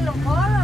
Lục